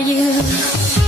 you.